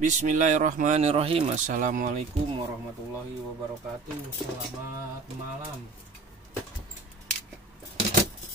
Bismillahirrahmanirrahim. Assalamualaikum warahmatullahi wabarakatuh. Selamat malam.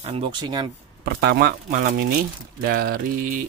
Unboxingan pertama malam ini Dari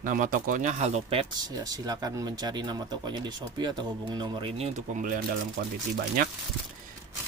nama tokonya Halo Pets. Ya, Silakan mencari nama tokonya di Shopee Atau hubungi nomor ini untuk pembelian dalam kuantiti banyak.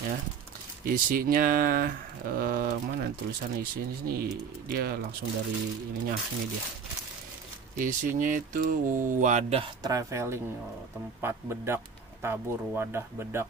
Ya Isinya eh, Mana tulisan isinya ini Dia langsung dari ininya Ini dia isinya itu wadah traveling oh, tempat bedak tabur wadah bedak.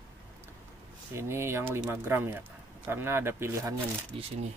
Ini yang 5 gram ya karena ada pilihannya nih di sini.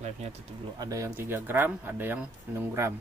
Live nya tutup dulu. Ada yang 3 gram ada yang 6 gram.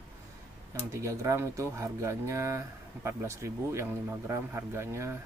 Yang 3 gram itu harganya 14.000 yang 5 gram harganya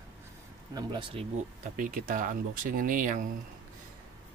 16.000 tapi kita unboxing ini yang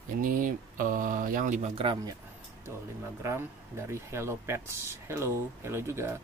ini uh, yang 5 gram ya tuh 5 gram dari Hello Pets. Hello Hello juga.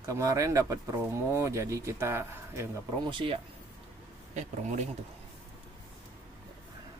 Kemarin dapat promo jadi kita ya nggak promo sih ya. Eh promo ring tuh.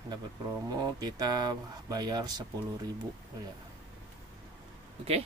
Dapat promo kita bayar 10.000 oh ya. Oke.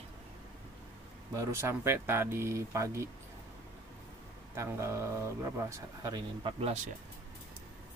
Baru sampai tadi pagi. Tanggal berapa? Hari ini 14 ya.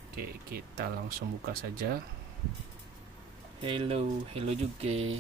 Oke kita langsung buka saja hello hello juga.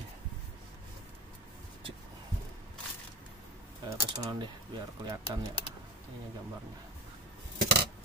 Eh, kesono deh biar kelihatan ya. Ini gambarnya.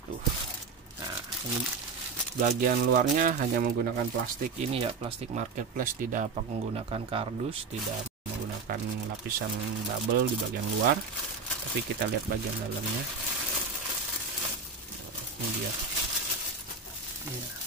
Tuh nah ini bagian luarnya hanya menggunakan plastik ini ya plastik marketplace. Tidak menggunakan kardus tidak menggunakan lapisan bubble di bagian luar. Tapi kita lihat bagian dalamnya. Ini dia. Ya.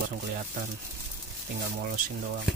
Langsung kelihatan. Tinggal molosin doang.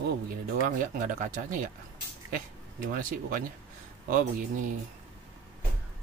Oh begini doang ya nggak ada kacanya ya? Gimana sih bukannya? Oh begini.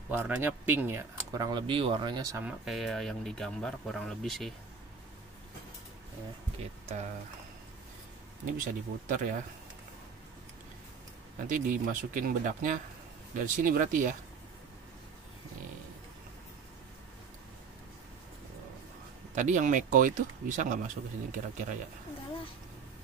Warnanya pink ya kurang lebih warnanya sama kayak yang digambar kurang lebih sih. Ya, kita ini bisa diputar ya. Nanti dimasukin bedaknya dari sini berarti ya tadi yang Meko itu bisa nggak masuk ke sini kira-kira ya?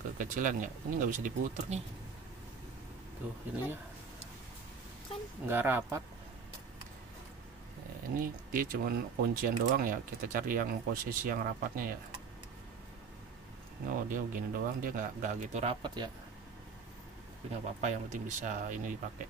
Kekecilan ya? Ini nggak bisa diputar nih. Tuh ininya kan. Nggak rapat. Ini dia cuman kuncian doang ya. Kita cari yang posisi yang rapatnya ya. Oh dia begini doang. Dia nggak nggak gitu rapat ya. Tapi nggak apa-apa yang penting bisa ini dipakai.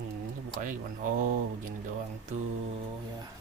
Ini bukanya gimana? Oh begini doang tuh ya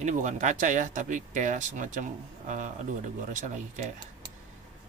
ini bukan kaca ya tapi kayak semacam uh, aduh ada goresan lagi kayak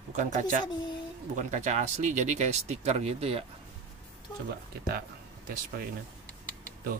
bukan kaca bukan kaca asli jadi kayak stiker gitu ya. Coba kita tes pakai ini. Tuh.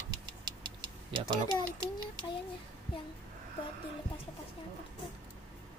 Ya kalau ada itunya kayaknya yang buat dilepas-lepasnya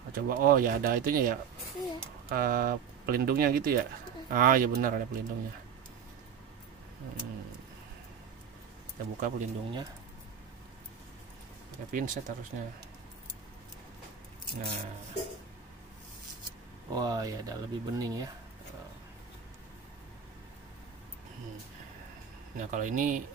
oh, coba. Oh ya ada itunya ya. Iya. uh, pelindungnya gitu ya? Ah ya benar ada pelindungnya. Hmm. kita buka pelindungnya pakai pinset harusnya. Nah. Wah ya ada lebih bening ya. Hmm. nah kalau ini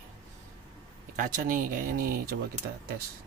kaca nih kayaknya nih coba kita tes.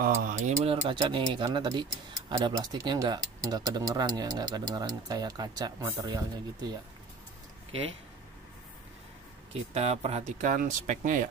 Oh ini bener kaca nih karena tadi ada plastiknya nggak nggak kedengeran ya nggak kedengeran kayak kaca materialnya gitu ya. Oke. Kita perhatikan speknya ya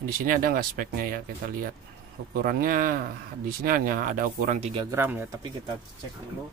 di sini ada nggak speknya ya? Kita lihat. Ukurannya di sini hanya ada ukuran 3 gram ya tapi kita cek dulu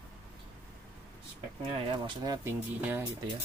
speknya ya maksudnya tingginya gitu ya.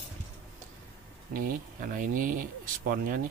Nih karena ini sponnya nih.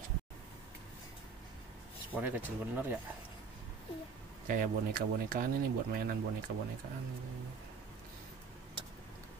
Sponnya kecil bener ya? Iya. kayak boneka bonekaan ini buat mainan boneka bonekaan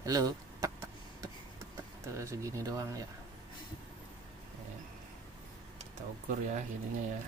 halo. Tak tak tak tak, tak segini doang ya. Kita ukur ya ininya ya.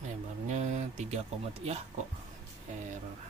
Lebarnya 3, ya kok error.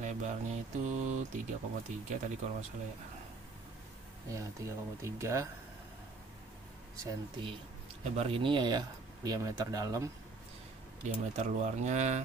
Lebarnya itu 3,3 tadi kalau nggak salah ya. Ya 3,3 cm lebar ini ya ya diameter dalam. Diameter luarnya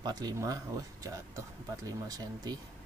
45 oh jatuh 45 cm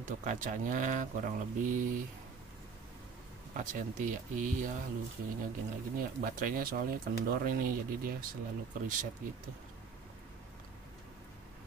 untuk kacanya kurang lebih 4 cm ya. Iya lu sininya gini lagi nih ya. Baterainya soalnya kendor ini jadi dia selalu ke reset gitu.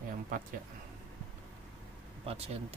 Yang 4 ya. Cm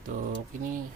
untuk ini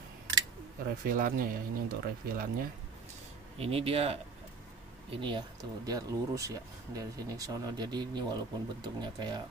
refilannya ya ini untuk refilannya ini dia ini ya tuh dia lurus ya. Dari sini ke sana jadi ini walaupun bentuknya kayak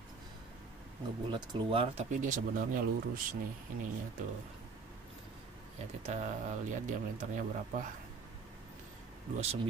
ngebulat keluar tapi dia sebenarnya lurus nih ininya tuh. Ya kita lihat diameternya berapa. 29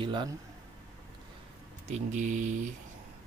tinggi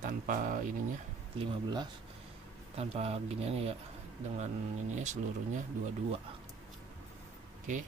tanpa ininya 15 tanpa ginian ya dengan ininya seluruhnya 22 oke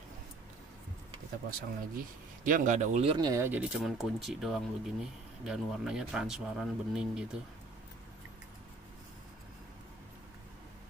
kita pasang lagi. Dia nggak ada ulirnya ya jadi cuman kunci doang begini. Dan warnanya transparan bening gitu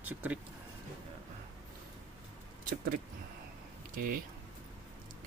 cekrik. Cekrik. Oke.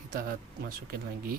Kita masukin lagi.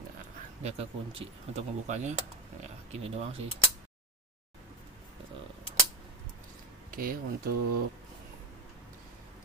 Nah dia kekunci untuk membukanya. Ya gini doang sih. Oke untuk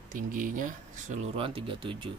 tingginya seluruhan 37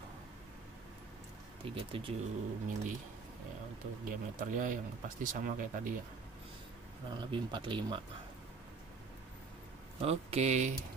37 mili. Ya untuk diameternya yang pasti sama kayak tadi ya. Kurang lebih 45 oke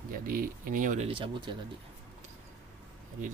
jadi ininya udah dicabut ya tadi. Jadi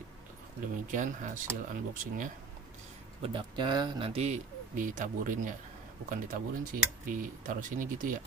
demikian hasil unboxingnya. Bedaknya nanti ditaburin ya. Bukan ditaburin sih ya, ditaruh sini gitu ya.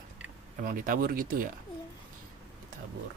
Emang ditabur gitu ya? Iya. Ditabur.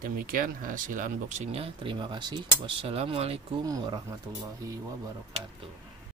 Demikian hasil unboxingnya. Terima kasih. Wassalamualaikum warahmatullahi wabarakatuh